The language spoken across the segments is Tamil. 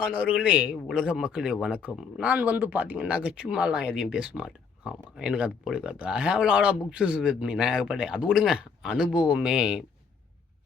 அன்பானவர்களே உலக மக்களே வணக்கம். நான் வந்து பார்த்தீங்கன்னாக்க சும்மாலாம் எதையும் பேச மாட்டேன். ஆமாம் எனக்கு அது பிடிக்காது I have lot of books with me நான் அது விடுங்க. அனுபவமே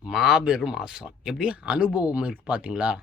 மாபெரும் ஆசான். எப்படி? அனுபவம் இருக்குது பார்த்தீங்களா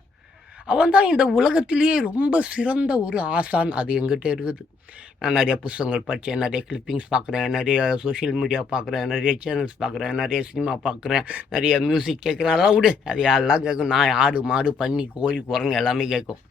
அவன் தான் இந்த உலகத்திலேயே ரொம்ப சிறந்த ஒரு ஆசான். அது எங்கிட்ட இருக்குது. நான் நிறைய புத்தகங்கள் படித்தேன் நிறைய கிளிப்பிங்ஸ் பார்க்குறேன் நிறைய சோஷியல் மீடியா பார்க்குறேன் நிறைய சேனல்ஸ் பார்க்குறேன் நிறைய சினிமா பார்க்குறேன் நிறைய மியூசிக் கேட்குறேன். அதெல்லாம் விடு. அது எல்லாம் கேட்கும்? நான் ஆடு மாடு பண்ணி கோழி குரங்கு எல்லாமே கேட்கும்.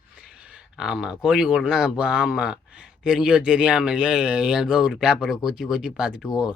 ஆமாம் கோழி குரங்குனா இப்போ ஆமாம் தெரிஞ்சோ தெரியாமலேயே ஏதோ ஒரு பேப்பரை கொத்தி கொத்தி பார்த்துட்டு ஓ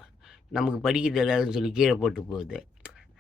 நமக்கு படிக்க தெரியாதுன்னு சொல்லி கீழே போட்டு போகுது.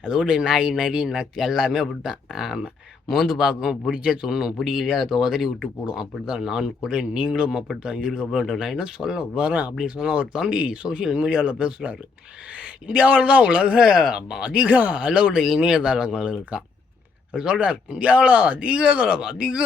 அதோடு நாய் நரி நக் எல்லாமே அப்படி தான் ஆமாம் மோந்து பார்க்கும் பிடிச்ச சொன்னும் பிடிக்கலையா அதை உதறி விட்டு போடும். அப்படி தான் நான் கூட நீங்களும் அப்படி தான் இருக்க வேண்டும் நான் என்ன சொல்ல வரேன் அப்படின்னு சொன்னால் ஒரு தம்பி சோஷியல் மீடியாவில் பேசுகிறாரு இந்தியாவில் தான் உலக அதிக அளவில் இணையதளங்கள் இருக்கான் அவர் சொல்கிறார் இந்தியாவில் அதிக தளம் அதிக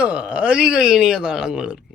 அதிக இணையதளங்கள் இருக்குது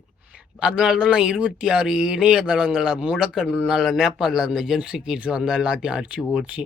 அதனால தான் நான் இருபத்தி ஆறு இணையதளங்களை முடக்கணுனால நேபாளில் அந்த ஜென்சி கிட்ஸ் வந்து எல்லாத்தையும் அடித்து ஓடிச்சு.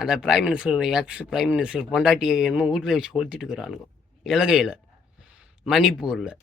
அந்த prime minister ex prime minister பொண்டாட்டியை என்னமோ வீட்டில் வச்சு கொளுத்திட்டு இருக்கிறானுங்க இலங்கையில் மணிப்பூரில்.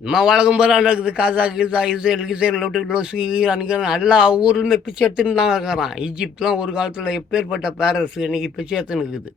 இம்மா வழக்கம் போகிற நடக்குது காசா கீசா இஸ்ரேல் கிசேல் லொட்டு ஈரானுக்கு எல்லா ஊருமே பிச்சை எடுத்துன்னு தான் இருக்கிறான். ஈஜிப்ட்லாம் ஒரு காலத்தில் எப்பேற்பட்ட பேரரசு இன்றைக்கி பிச்சை எடுத்துன்னு இருக்குது.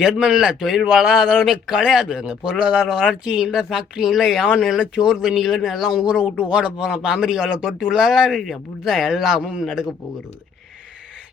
ஜெர்மனில் தொழில் வளாதாரமே கிடையாது. அங்கே பொருளாதார வளர்ச்சியும் இல்லை ஃபேக்ட்ரியும் இல்லை யானும் இல்லை சோறு தண்ணி இல்லைன்னு எல்லாம் ஊரை விட்டு ஓட போகிறான் இப்போ அமெரிக்காவில் தொட்டு உள்ளதான் அப்படி தான் எல்லாமும் நடக்க போகிறது.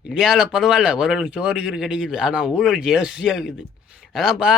இந்தியாவில் பரவாயில்ல ஓரளவுக்கு சோறு கீறு கிடைக்குது. ஆனால் ஊழல் ஜாஸ்தியாகுது இருக்குது. அதான்ப்பா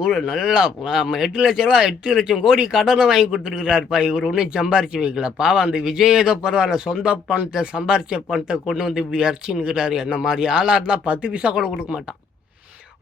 ஊழல் நல்லா நம்ம எட்டு லட்ச ரூபா எட்டு லட்சம் கோடி கடனை வாங்கி கொடுத்துருக்குறாருப்பா. இவர் ஒன்றும் சம்பாரிச்சு வைக்கல. பாவம் அந்த விஜய் ஏதோ பரவாயில்ல சொந்த பணத்தை சம்பாரிச்ச பணத்தை கொண்டு வந்து இப்படி அரைச்சின்னுக்கிறாரு. என்ன மாதிரி ஆளாக இருந்தால் பத்து பைசா கூட கொடுக்க மாட்டான்.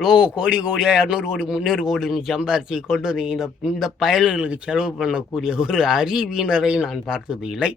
லோ கோடி கோடியாக இரநூறு கோடி முந்நூறு கோடின்னு சம்பாரித்து கொண்டு வந்து இந்த இந்த பயல்களுக்கு செலவு பண்ணக்கூடிய ஒரு அறிவீனரை நான் பார்த்தது இல்லை.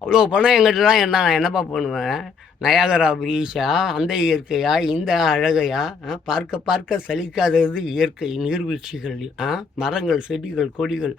அவ்வளோ பணம் எங்கிட்டலாம் என்ன நான் என்னப்பா பண்ணுவேன்? நயாகரா பிரீஷா அந்த இயற்கையா இந்த அழகையா? ஆ, பார்க்க பார்க்க சலிக்காதது இயற்கை நீர்வீழ்ச்சிகள் ஆ மரங்கள் செடிகள் கொடிகள்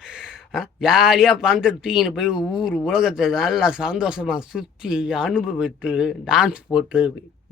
ஜாலியாக பணத்தை தூக்கின்னு போய் ஊர் உலகத்தை நல்லா சந்தோஷமாக சுற்றி அனுபவித்து டான்ஸ் போட்டு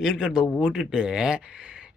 இருக்கிறத விட்டுட்டு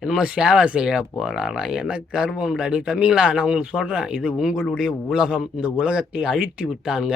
என்னமோ சேவை செய்ய போகிறாராம் எனக்கு கர்மம் தம்பிங்களா நான் உங்களுக்கு சொல்கிறேன் இது உங்களுடைய உலகம். இந்த உலகத்தை அழித்து விட்டாங்க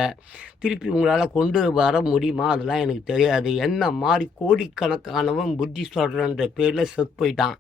திருப்பி உங்களால் கொண்டு வர முடியுமா? அதெல்லாம் எனக்கு தெரியாது. என்ன மாதிரி கோடிக்கணக்கானவன் புத்தி சொல்கிறன்ற பேரில் செத்து போயிட்டான்.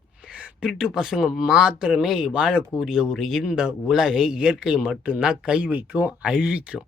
திருட்டு பசங்க மாத்திரமே வாழக்கூடிய ஒரு இந்த உலகை இயற்கை மட்டும்தான் கை வைக்கும் அழிக்கும்.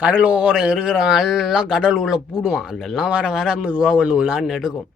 கடலோரம் இருக்கிறவன் எல்லாம் கடல் உள்ள பூடுவான். அதெல்லாம் வர வர மெதுவாக ஒன்று ஒன்றான்னு எடுக்கும்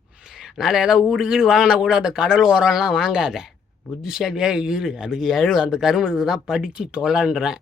அதனால் ஏதாவது வீடு கீடு வாங்கினா கூட அந்த கடல் ஓரம்லாம் வாங்காத. புத்திசாலியாக இரு. அதுக்கு எழு அந்த கருமத்துக்கு தான் படித்து தொலைன்றேன்.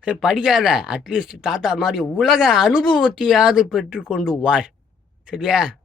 சரி படிக்காத. அட்லீஸ்ட் தாத்தா மாதிரி உலக அனுபவத்தையாவது பெற்றுக்கொண்டு வாழ். சரியா?